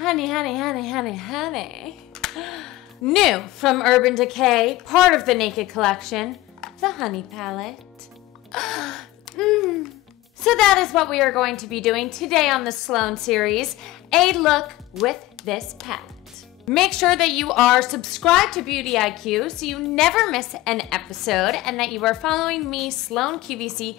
Honey, honey, honey, honey, honey. New from Urban Decay, part of the Naked Collection, the Honey Palette. Mm. So that is what we are going to be doing today on the Sloane series, a look with this palette. Make sure that you are subscribed to Beauty IQ so you never miss an episode and that you are following me, Sloane QVC,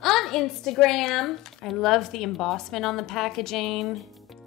on Instagram. I love the embossment on the packaging.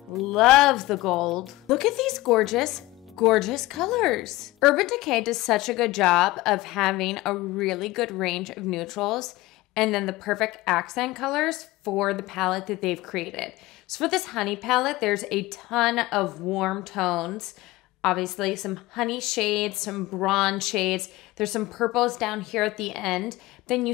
Love the gold. Look at these gorgeous, gorgeous colors. Urban Decay does such a good job of having a really good range of neutrals and then the perfect accent colors for the palette that they've created. So for this honey palette, there's a ton of warm tones. Obviously, some honey shades, some bronze shades. There's some purples down here at the end. Then you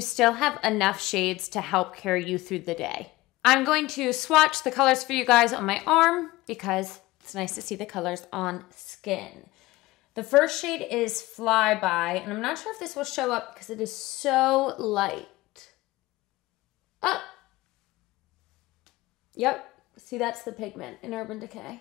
still have enough shades to help carry you through the day. I'm going to swatch the colors for you guys on my arm because it's nice to see the colors on skin. The first shade is Flyby, and I'm not sure if this will show up because it is so light. Oh. Yep, see that's the pigment in Urban Decay.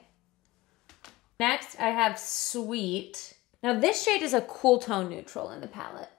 Next, I have Sweet. Now this shade is a cool tone neutral in the palette.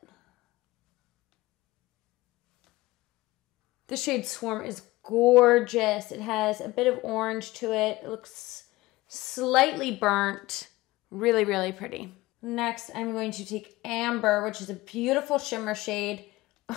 The shade Swarm is gorgeous. It has a bit of orange to it. It looks slightly burnt. Really, really pretty. Next, I'm going to take Amber, which is a beautiful shimmer shade.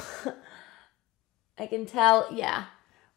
I can tell, yeah,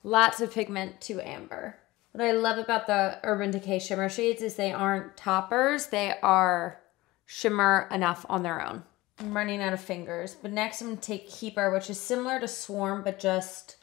lots of pigment to Amber. What I love about the Urban Decay shimmer shades is they aren't toppers. They are shimmer enough on their own. I'm running out of fingers. But next I'm going to take Keeper, which is similar to Swarm, but just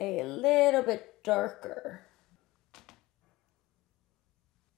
a little bit darker.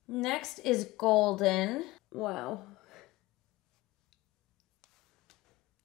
Next is golden. Wow.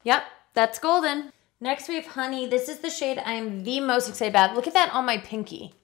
Yep, that's golden. Next we have honey. This is the shade I am the most excited about. Look at that on my pinky.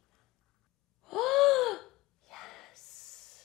yes.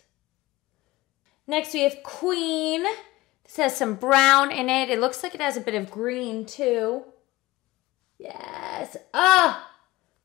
Next we have queen. This has some brown in it. It looks like it has a bit of green too. Yes. Ah!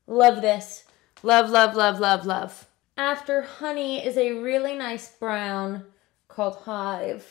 Love this. Love, love, love, love, love. After honey is a really nice brown called Hive.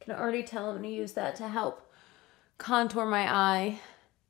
Can already tell I'm going to use that to help contour my eye.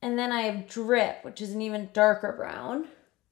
And then I have Drip, which is an even darker brown.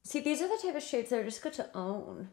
See, these are the type of shades that are just good to own.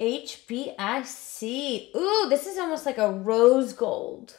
HBIC. Ooh, this is almost like a rose gold.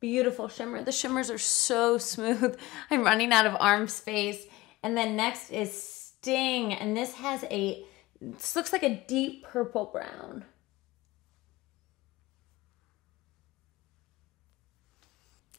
Beautiful shimmer. The shimmers are so smooth. I'm running out of arm space. And then next is Sting. And this has a, this looks like a deep purple brown.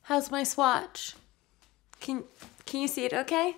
How's my swatch? Can, can you see it okay?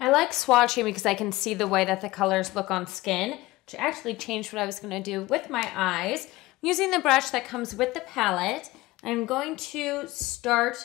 I like swatching because I can see the way that the colors look on skin, which actually changed what I was going to do with my eyes. I'm using the brush that comes with the palette I'm going to start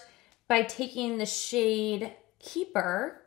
by taking the shade Keeper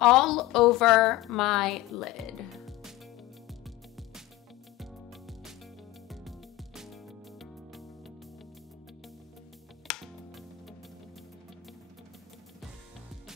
all over my lid.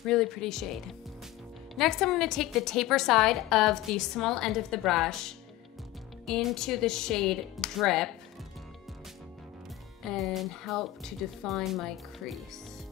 Really pretty shade. Next, I'm gonna take the taper side of the small end of the brush into the shade Drip and help to define my crease.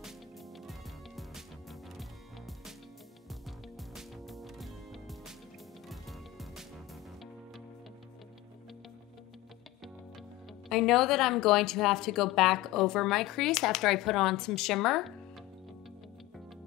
I know that I'm going to have to go back over my crease after I put on some shimmer.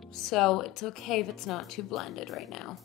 So it's okay if it's not too blended right now.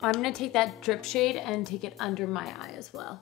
I'm gonna take that drip shade and take it under my eye as well.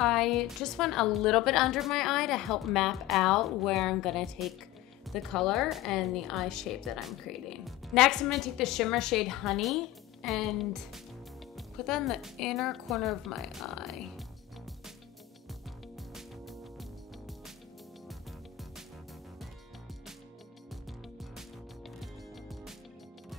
I just went a little bit under my eye to help map out where I'm gonna take the color and the eye shape that I'm creating. Next, I'm gonna take the shimmer shade Honey and put that in the inner corner of my eye.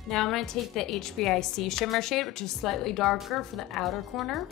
Now I'm gonna take the HBIC shimmer shade, which is slightly darker for the outer corner.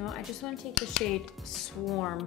No, I just want to take the shade Swarm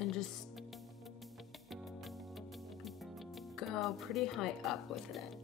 and just go pretty high up with it.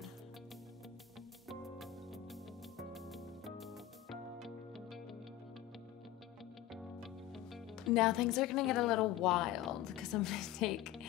Now things are gonna get a little wild because I'm gonna take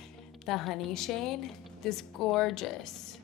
the honey shade, this gorgeous,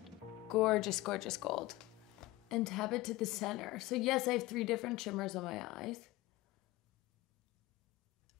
gorgeous, gorgeous gold, and tap it to the center. So yes, I have three different shimmers on my eyes.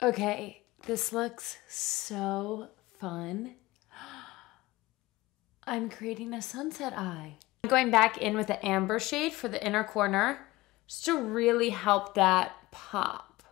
Okay, this looks so fun. I'm creating a sunset eye. I'm going back in with the amber shade for the inner corner just to really help that pop.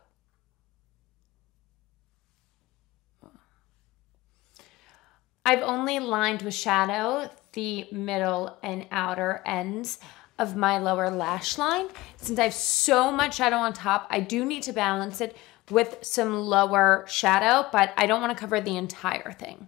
I've only lined with shadow the middle and outer ends of my lower lash line. Since I have so much shadow on top, I do need to balance it with some lower shadow, but I don't want to cover the entire thing.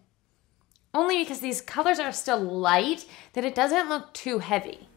Only because these colors are still light that it doesn't look too heavy.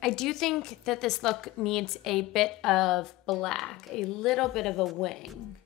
I do think that this look needs a bit of black, a little bit of a wing.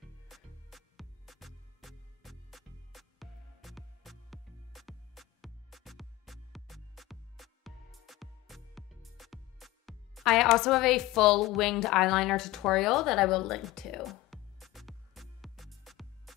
I also have a full winged eyeliner tutorial that I will link to.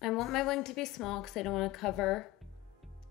I want my wing to be small because I don't want to cover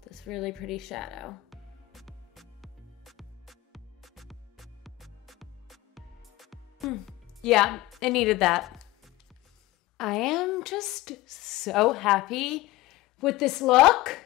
this really pretty shadow. Hmm. Yeah, it needed that. I am just so happy with this look,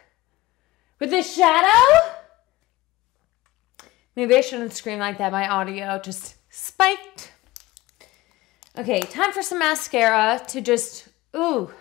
with this shadow. Maybe I shouldn't scream like that. My audio just spiked. Okay, time for some mascara to just, ooh,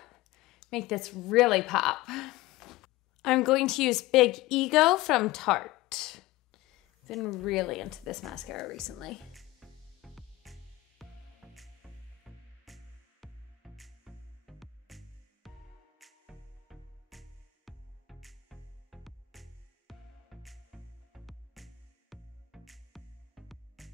make this really pop. I'm going to use Big Ego from Tarte. Been really into this mascara recently.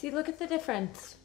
See, look at the difference.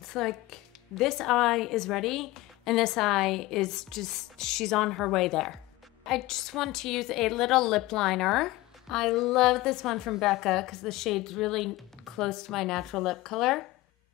It's like this eye is ready and this eye is just, she's on her way there. I just want to use a little lip liner. I love this one from Becca because the shade's really close to my natural lip color.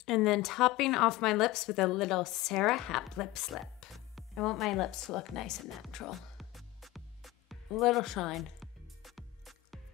And then topping off my lips with a little Sara Happ lip slip. I want my lips to look nice and natural. A little shine.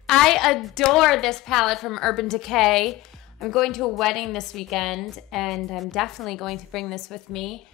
I adore this palette from Urban Decay. I'm going to a wedding this weekend and I'm definitely going to bring this with me.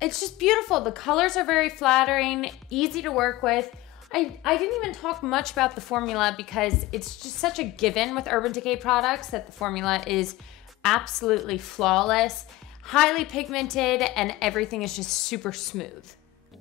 It's just beautiful. The colors are very flattering, easy to work with. I, I didn't even talk much about the formula because it's just such a given with Urban Decay products that the formula is absolutely flawless, highly pigmented, and everything is just super smooth.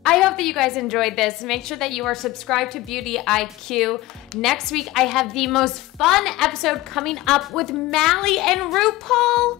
I hope that you guys enjoyed this. Make sure that you are subscribed to Beauty IQ. Next week, I have the most fun episode coming up with Mally and RuPaul.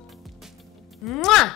Mwah!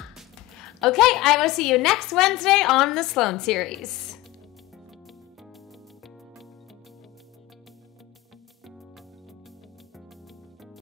Okay, I will see you next Wednesday on the Sloane series.